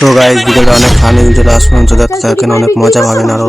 তো গাইজ ভিডিওটা অনেক ফানি ভিডিও লাস্ট পর্যন্ত দেখতে থাকেন অনেক মজা পাবেন আরও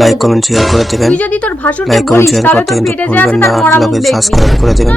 লাইক কমেন্ট শেয়ার করে দেবেন। যদি তোর ভাসুরকে লাইক কমেন্ট শেয়ার করতে কিন্তু ভুলবেন না আর মুখ সাবস্ক্রাইব করে দেবেন।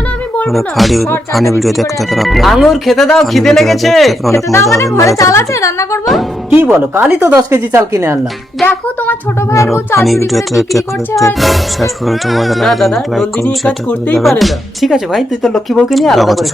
অনেক। ফানি ঘর ফানি ভিডিও দেখতে থাকেন আপনারা আঙুর খেতে দাও খিদে লেগেছে। অনেক মজা মানে হবে ঘরে মজা চাল আছে রান্না করব? কি বলো? কালই তো দশ কেজি চাল কিনে আনলাম। দেখো তোমার ছোট ভাই ও চাল ফানি ভিডিও করে বিক্রি করছে শেষ পর্যন্ত মজা লাগবে দাদা লাইক কমেন্ট কাজ শেয়ার করতেই পারে না। ঠিক আছে ভাই তুই তো লক্ষ্মী বউকে নিয়ে আলাদা করে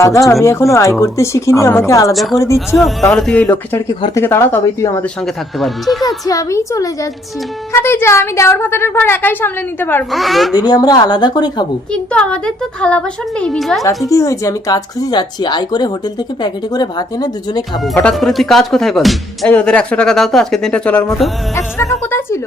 দাদা আমি এখনও আয় করতে শিখিনি আমাকে আলাদা করে দিচ্ছ তাহলে তুই এই লক্ষ্মী ছাড়িকে ঘর থেকে তাড়া তবেই তুই আমাদের সঙ্গে থাকতে পারবি। ঠিক আছে আমি চলে যাচ্ছি। খাতে যা আমি দেওয়ার ভাতারের ঘর একাই সামলে নিতে পারব। নন্দিনী আমরা আলাদা করে খাব। কিন্তু আমাদের তো থালা বাসন নেই বিজয়। তাতে কি হয়েছে? আমি কাজ খুঁজে যাচ্ছি। আই করে হোটেল থেকে প্যাকেটে করে ভাত এনে দুজনে খাব। হঠাৎ করে তুই কাজ কোথায় পাবি? এই ওদের একশো টাকা দাও তো আজকের দিনটা চলার মতো। একশো টাকা ছিল?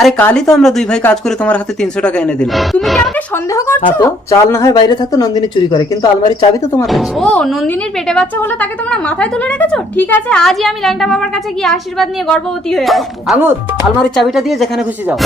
আরে কালই তো আমরা দুই ভাই কাজ করে তোমার হাতে তিনশো টাকা এনে দিলাম। তুমি কি আমাকে সন্দেহ হ্যাঁ করছ? তো চাল না হয় বাইরে থাকতো নন্দিনী চুরি করে কিন্তু আলমারির চাবি তো তোমার কাছে। ও নন্দিনীর পেটে বাচ্চা হলো তাকে তোমরা মাথায় তুলে রেখেছো? ঠিক আছে আজই আমি ল্যাংটা বাবার কাছে গিয়ে আশীর্বাদ নিয়ে গর্ভবতী হয়ে আসব। আঙুর আলমারির চাবিটা দিয়ে যেখানে খুশি যাও।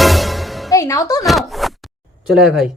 এই নাও তো নাও। চলে আয় ভাই।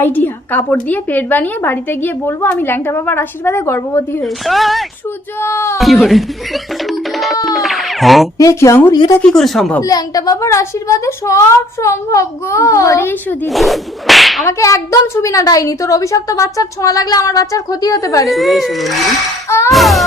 আইডিয়া কাপড় দিয়ে পেট বানিয়ে বাড়িতে গিয়ে বলব আমি ল্যাংটা বাবার আশীর্বাদে গর্ভবতী হয়েছি। সুজয় এ কি আঙুর এটা কি করে সম্ভব? ল্যাংটা বাবার আশীর্বাদে সব সম্ভব গো। ঘরে সুদি আমাকে একদম ছবি না ডাইনি তোর অভিশপ্ত বাচ্চার ছোঁয়া লাগলে আমার বাচ্চার ক্ষতি হতে পারে।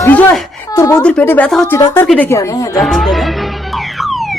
বিজয় তোর বৌদির পেটে ব্যথা হচ্ছে ডাক্তারকে ডেকে আনে। হ্যাঁ যাচ্ছি দাদা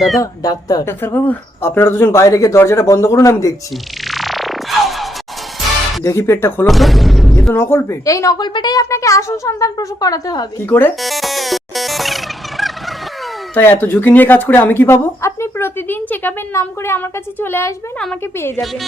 দাদা ডাক্তার। ডাক্তার বাবু আপনারা দুজন বাইরে গিয়ে দরজাটা বন্ধ করুন আমি দেখছি। দেখি পেটটা খোলো তো। এ তো নকল পেট। এই নকল পেটেই আপনাকে আসল সন্তান প্রসব করাতে হবে। কি করে? তাই এত ঝুঁকি নিয়ে কাজ করে আমি কি পাবো? আপনি প্রতিদিন চেকআপের নাম করে আমার কাছে চলে আসবেন আমাকে পেয়ে যাবেন।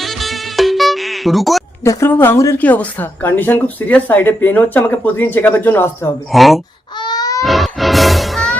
ডাক্তার বাবু আঙুরের কি অবস্থা? কন্ডিশন খুব সিরিয়াস সাইডে পেন হচ্ছে আমাকে প্রতিদিন চেকআপের জন্য আসতে হবে।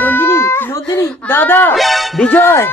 নন্দিনী নন্দিনী দাদা বিজয়।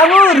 আঙুর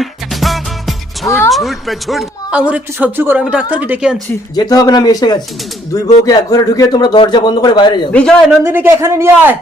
আঙুর একটু সহ্য করো আমি ডাক্তারকে ডেকে আনছি। যেতে হবে না আমি এসে গেছি। দুই বউকে এক ঘরে ঢুকিয়ে তোমরা দরজা বন্ধ করে বাইরে যাও। বিজয় নন্দিনীকে এখানে নিয়ে আয়।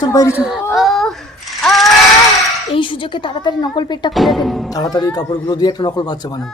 চল, বাইরে চল। এই সুযোগে তাড়াতাড়ি নকল পেটটা খুলে ফেলুন তাড়াতাড়ি কাপড়গুলো দিয়ে একটা নকল বাচ্চা বানাও।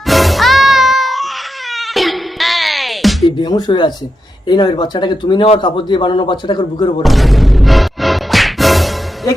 এই বেহুশ হয়ে আছে। এই নাও এর বাচ্চাটাকে তুমি নাও আর কাপড় দিয়ে বানানো বাচ্চাটাকে ওর বুকের উপর।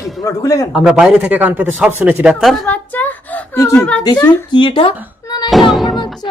কি তোমরা ঢুকলে কেন? আমরা বাইরে থেকে কান পেতে সব শুনেছি ডাক্তার। বাচ্চা কি? দেখি কি এটা? না না এটা আমার বাচ্চা।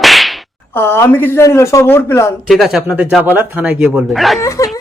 আমি কিছু জানি না সব ওর প্ল্যান ঠিক আছে আপনাদের যা বলার থানায় গিয়ে বলবেন